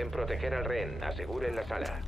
Deben proteger al rehén. Aseguren la sala.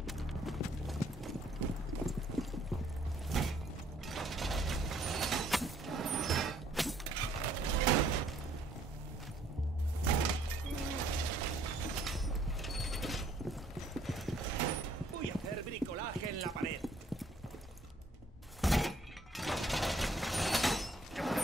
Voy a hacer bricolaje en la pared.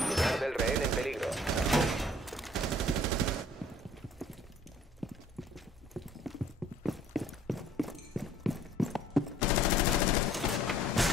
Lugar del rehén en peligro.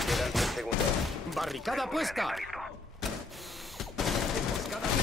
Quedan 10 segundos. ¡Barricada puesta!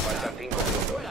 Faltan 5 minutos.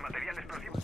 Material explosivo.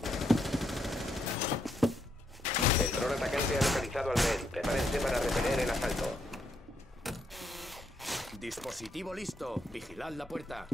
El dron atacante ha localizado al rehén. Prepárense para repeler el asalto. Dispositivo listo. Vigilad la puerta.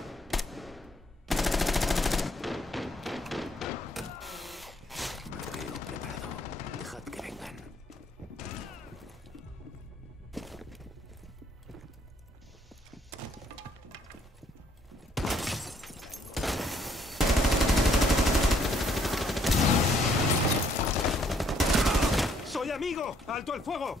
¡Soy amigo! ¡Alto el fuego!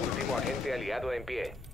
Último agente aliado en pie.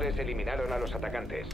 Eliminaron a los atacantes.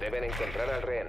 Deben encontrar al rehén.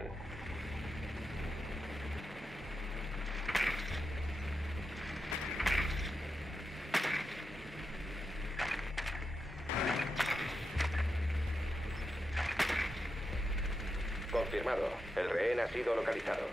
Confirmado. El rehén ha sido localizado.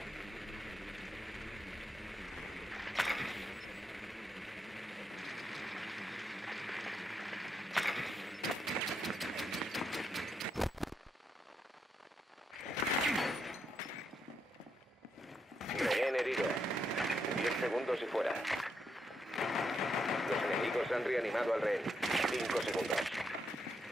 Rehén herido. 10 segundos y fuera. Los enemigos han reanimado al rehén. 5 segundos.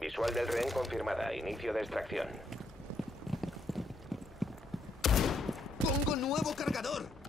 Visual del rehén confirmada. Inicio de extracción. ¡Pongo nuevo cargador!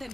En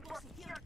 posición.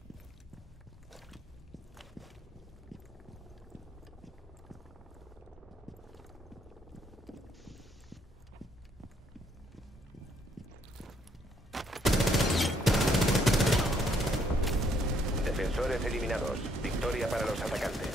Defensores eliminados. Victoria para los atacantes.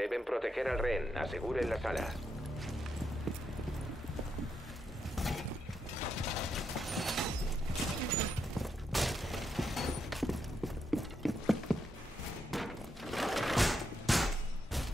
Deben proteger al rehén. Aseguren la sala.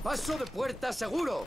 Paso de puerta seguro.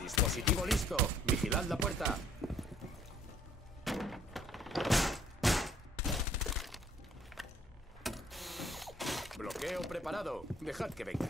Dispositivo listo. Vigilad la puerta. Bloqueo preparado. Dejad que venga.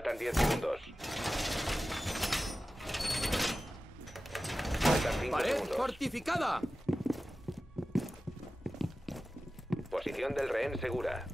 Faltan 10 segundos. Faltan 5 Pared segundos. fortificada. Posición del rehén segura.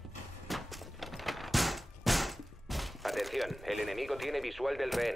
Atención, el enemigo tiene visual del rehén.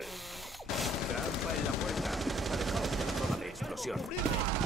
Trampa en la puerta. Explosión.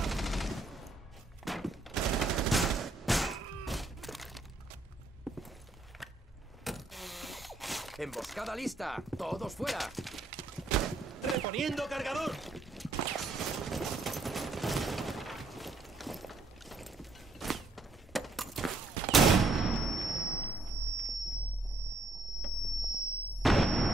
Emboscada lista. Todos fuera. ¡Reponiendo cargador!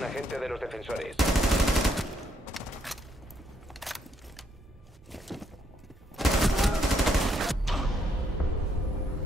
Un agente de los defensores.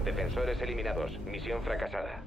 Defensores eliminados. Misión fracasada.